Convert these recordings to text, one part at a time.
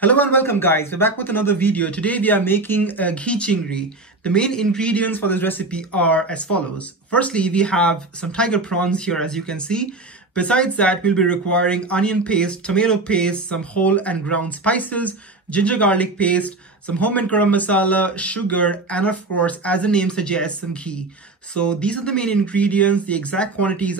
Hello and welcome guys, we're back with another video. Today we are making a ghee chingri. The main ingredients for this recipe are as follows. Firstly, we have some tiger prawns here as you can see. Besides that, we'll be requiring onion paste, tomato paste, some whole and ground spices, ginger garlic paste, some homemade garam masala, sugar, and of course, as the name suggests, some ghee. So these are the main ingredients. The exact quantities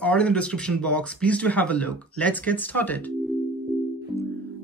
are in the description box. Please do have a look. Let's get started.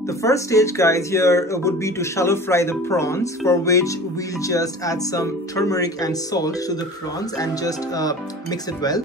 The first stage guys here would be to shallow fry the prawns for which we'll just add some turmeric and salt to the prawns and just uh, mix it well.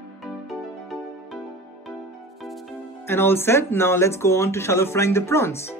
And all set, now let's go on to shallow frying the prawns.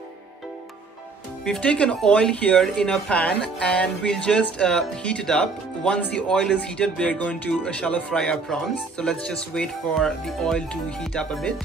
We've taken oil here in a pan and we'll just uh, heat it up. Once the oil is heated, we're going to uh, shallow fry our prawns. So let's just wait for the oil to heat up a bit.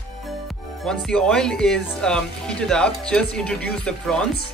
Once the oil is um, heated up, just introduce the prawns.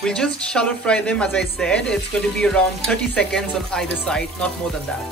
We'll just shallow fry them as I said. It's going to be around 30 seconds on either side, not more than that.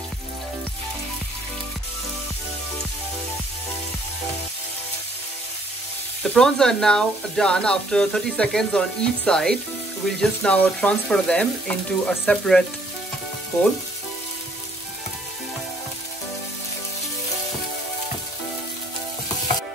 The prawns are now done after 30 seconds on each side. We'll just now transfer them into a separate bowl.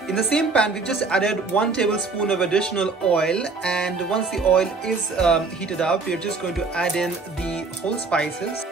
In the same pan, we've just added one tablespoon of additional oil and once the oil is um, heated up, we're just going to add in the whole spices.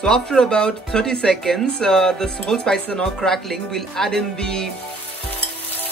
So after about 30 seconds, uh, the whole spices are now crackling. We'll add in the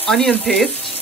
onion paste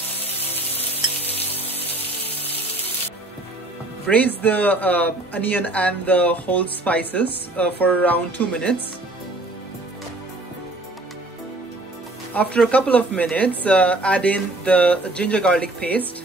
braise the uh, onion and the whole spices uh, for around 2 minutes. After a couple of minutes, uh, add in the ginger garlic paste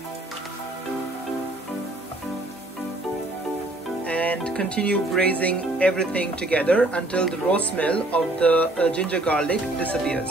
and continue braising everything together until the raw smell of the uh, ginger garlic disappears.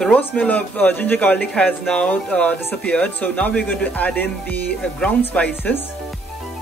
The raw smell of uh, ginger garlic has now uh, disappeared. So now we're going to add in the uh, ground spices,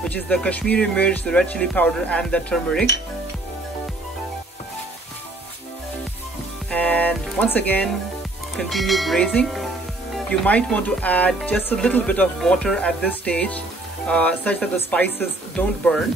which is the Kashmiri mirch, the red chili powder and the turmeric. And once again, continue braising. You might want to add just a little bit of water at this stage, uh, such that the spices don't burn.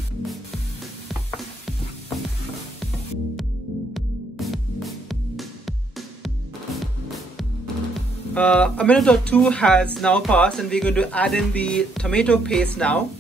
Uh, a minute or two has now passed and we're going to add in the tomato paste now.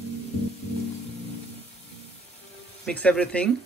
Mix everything.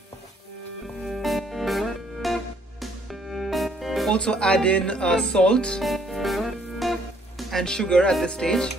Also add in uh, salt and sugar at this stage.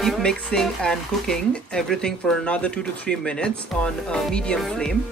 Keep mixing and cooking everything for another 2 to 3 minutes on a medium flame.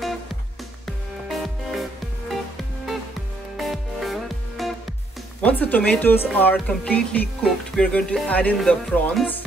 Once the tomatoes are completely cooked, we're going to add in the prawns.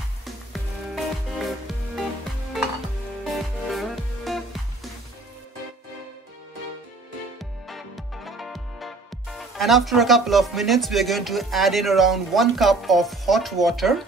And after a couple of minutes, we're going to add in around one cup of hot water.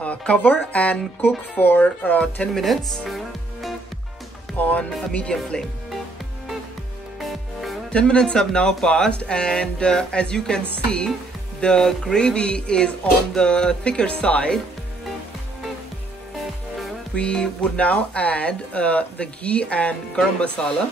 Uh, cover and cook for uh, 10 minutes on a medium flame. 10 minutes have now passed and uh, as you can see the gravy is on the thicker side. We would now add uh, the ghee and garam masala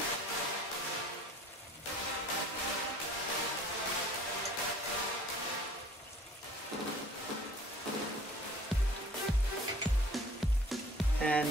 and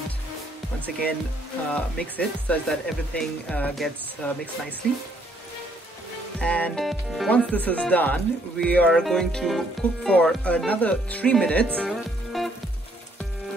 once again uh, mix it such that everything uh, gets uh, mixed nicely. And once this is done we are going to cook for another three minutes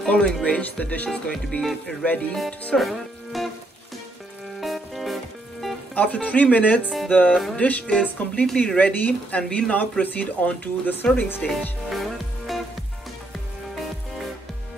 following which the dish is going to be ready to serve. After three minutes the dish is completely ready and we'll now proceed on to the serving stage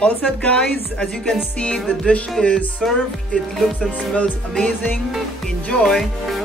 all set guys, as you can see the dish is served. It looks and smells amazing. Enjoy!